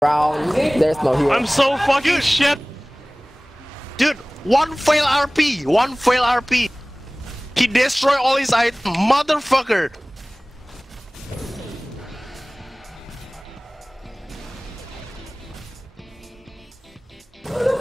round. There's no hero. I'm so fucking shit. Dude, one fail RP, one fail RP. He destroy all his items, motherfucker.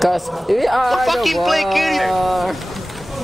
Cause we are the fucking play carrier. war.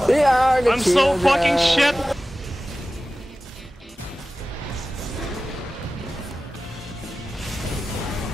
We are the I'm so fucking shit.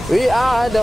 We are the